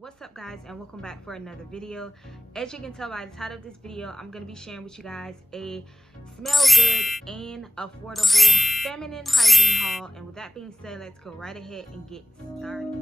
what's up guys and welcome back for another video. As you can tell by the title of this video i'm going to be sharing with you guys a smell good and affordable feminine hygiene haul. And with that being said let's go right ahead and get started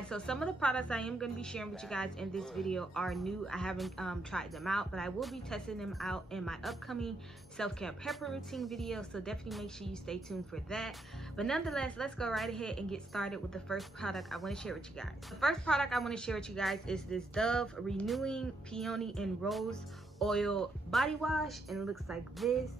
guys, so some of the products I am going to be sharing with you guys in this video are new. I haven't um, tried them out, but I will be testing them out in my upcoming self-care pepper routine video, so definitely make sure you stay tuned for that. But nonetheless, let's go right ahead and get started with the first product I want to share with you guys. The first product I want to share with you guys is this Dove Renewing Peony and Rose Oil Body Wash, and it looks like this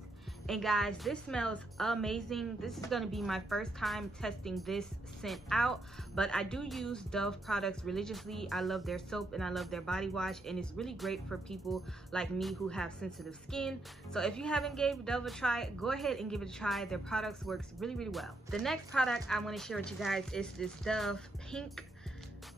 and guys this smells amazing. This is going to be my first time testing this scent out but i do use dove products religiously. I love their soap and i love their body wash and it's really great for people like me who have sensitive skin. So if you haven't gave dove a try go ahead and give it a try. Their products works really really well. The next product i want to share with you guys is this dove pink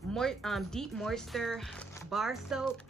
more um, deep moisture bar soap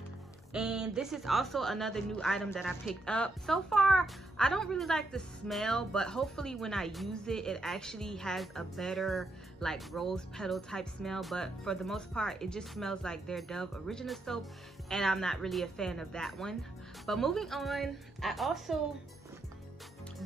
and this is also another new item that I picked up. So far, I don't really like the smell, but hopefully when I use it, it actually has a better like rose petal type smell. But for the most part, it just smells like their Dove Original Soap, and I'm not really a fan of that one. But moving on, I also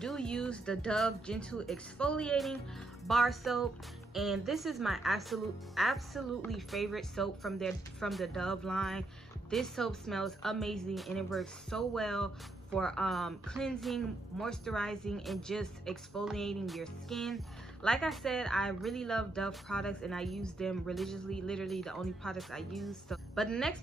do use the Dove Gentle Exfoliating Bar Soap and this is my absolute absolutely favorite soap from their from the Dove line this soap smells amazing and it works so well for um, cleansing, moisturizing, and just exfoliating your skin. Like I said, I really love Dove products and I use them religiously, literally the only products I use. So, but the next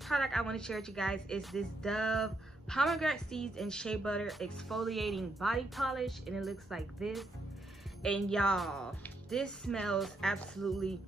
product I want to share with you guys is this Dove Pomegranate Seeds and Shea Butter Exfoliating Body Polish and it looks like this. And y'all, this smells absolutely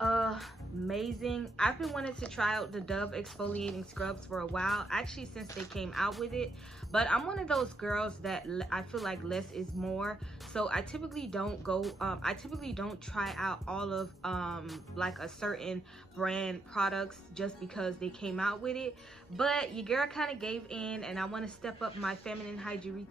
amazing. I've been wanting to try out the Dove exfoliating scrubs for a while, actually since they came out with it. But I'm one of those girls that I feel like less is more. So I typically don't go, um, I typically don't try out all of um, like a certain brand products just because they came out with it. But your girl kind of gave in and I want to step up my feminine hygiene,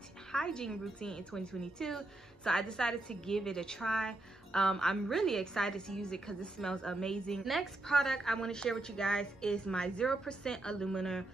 routine in 2022. So I decided to give it a try. Um, I'm really excited to use it because it smells amazing. Next product I want to share with you guys is my 0% aluminum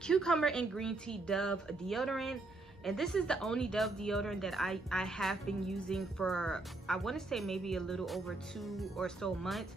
cucumber and green tea Dove deodorant. And this is the only Dove deodorant that I, I have been using for, I want to say maybe a little over two or so months.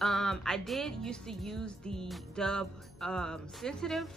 Um, I did used to use the Dove um, Sensitive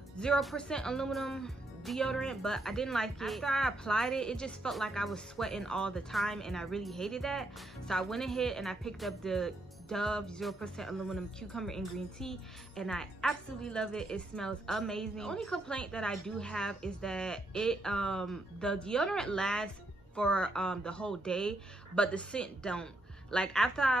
0% aluminum deodorant but I didn't like it. After I applied it, it just felt like I was sweating all the time and I really hated that. So I went ahead and I picked up the Dove 0% aluminum cucumber and green tea and I absolutely love it. It smells amazing. The only complaint that I do have is that it um the deodorant lasts for um the whole day but the scent don't like after I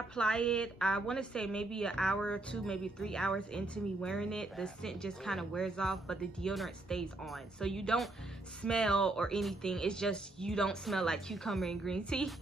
apply it, I want to say maybe an hour or two, maybe three hours into me wearing it, the scent just kind of wears off, but the deodorant stays on. So you don't smell or anything. It's just you don't smell like cucumber and green tea,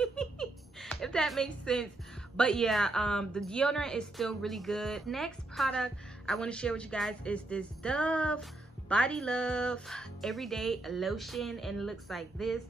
if that makes sense. But yeah, um, the deodorant is still really good. Next product I want to share with you guys is this Dove Body Love Everyday Lotion, and it looks like this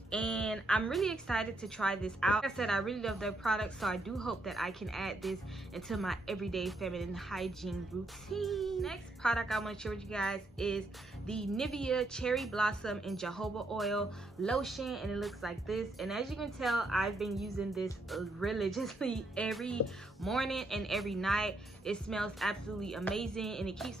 and I'm really excited to try this out. Like I said, I really love their product, so I do hope that I can add this into my everyday feminine hygiene routine. Next product I want to share with you guys is the Nivea Cherry Blossom and Jojoba Oil Lotion, and it looks like this. And as you can tell, I've been using this religiously every morning and every night. It smells absolutely amazing, and it keeps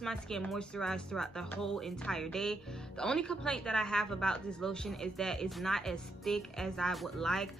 my skin moisturized throughout the whole entire day. The only complaint that I have about this lotion is that it's not as thick as I would like.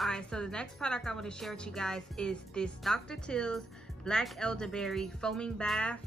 Alright, so the next product I want to share with you guys is this Dr. Teal's Black Elderberry Foaming Bath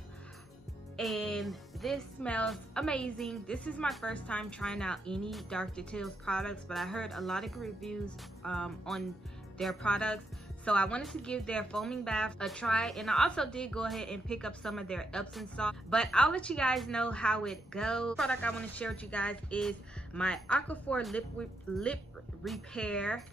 and this smells amazing this is my first time trying out any Dr. Teal's products but I heard a lot of reviews um, on their products so I wanted to give their foaming bath a try and I also did go ahead and pick up some of their Epsom salt but I'll let you guys know how it goes. The product I want to share with you guys is my Aquaphor lip lip repair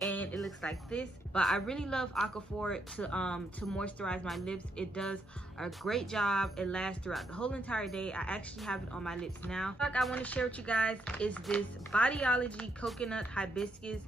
and it looks like this but i really love aquaphor to um to moisturize my lips. It does a great job. It lasts throughout the whole entire day. I actually have it on my lips now. Like i want to share with you guys is this Bodycology coconut hibiscus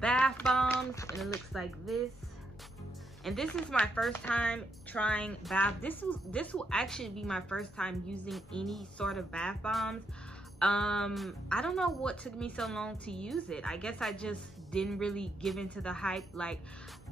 bath bombs and it looks like this. And this is my first time trying bath. This will this will actually be my first time using any sort of bath bombs um i don't know what took me so long to use it. I guess i just didn't really give into the hype like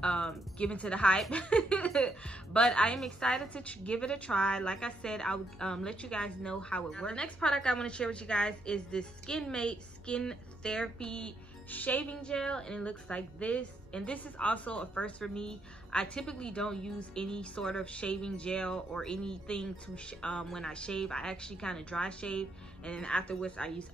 um give into the hype. But i am excited to give it a try. Like i said i'll um, let you guys know how it now, works. the next product i want to share with you guys is this Skintimate skin therapy shaving gel and it looks like this. And this is also a first for me. I typically don't use any sort of shaving gel or anything to um, when i shave. I actually kind of dry shave and then afterwards i use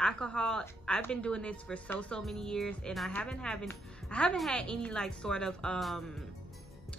alcohol. I've been doing this for so so many years and i haven't haven't i haven't had any like sort of um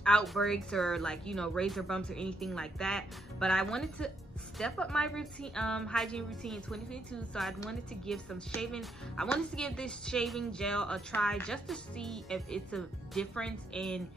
outbreaks or like you know razor bumps or anything like that. But i wanted to step up my routine um hygiene routine in 2022 so i wanted to give some shaving i wanted to give this shaving gel a try just to see if it's a difference in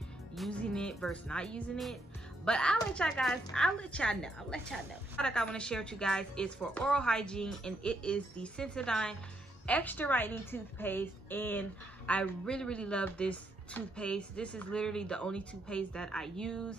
using it versus not using it. But i'll let y'all guys i'll let y'all know i'll let y'all know. The product i want to share with you guys is for oral hygiene and it is the sensodyne extra whitening toothpaste and i really really love this toothpaste. This is literally the only toothpaste that i use.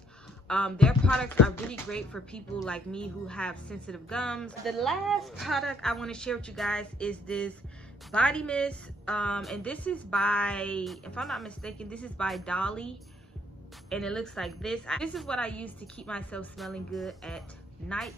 Um, their products are really great for people like me who have sensitive gums. The last product i want to share with you guys is this body mist um, and this is by if i'm not mistaken this is by dolly and it looks like this. This is what i use to keep myself smelling good at night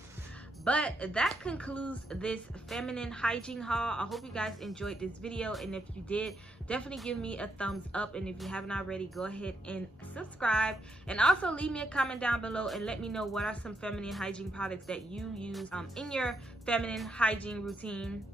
but that concludes this feminine hygiene haul. I hope you guys enjoyed this video and if you did definitely give me a thumbs up and if you haven't already go ahead and subscribe. And also leave me a comment down below and let me know what are some feminine hygiene products that you use um, in your feminine hygiene routine.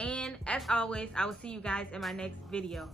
And as always i will see you guys in my next video